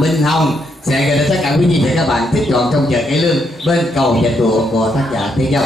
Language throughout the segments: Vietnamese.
Minh Hồng sẽ gửi đến tất cả quý vị và các bạn thích chọn trong chợ cái lương bên cầu dịch vụ của tác giả Thế Dâu.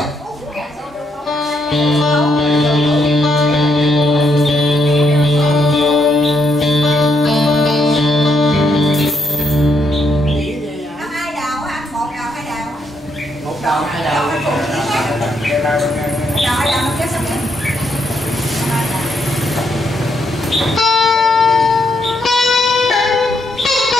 Thank you.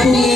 happy.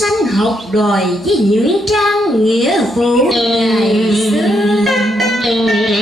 sanh học đòi với những trang nghĩa vụ ừ. ngày xưa. Ừ.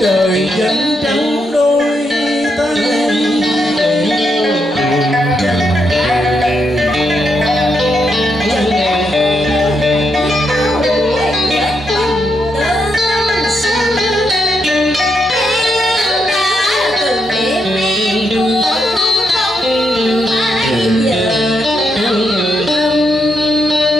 đời vẫn trắng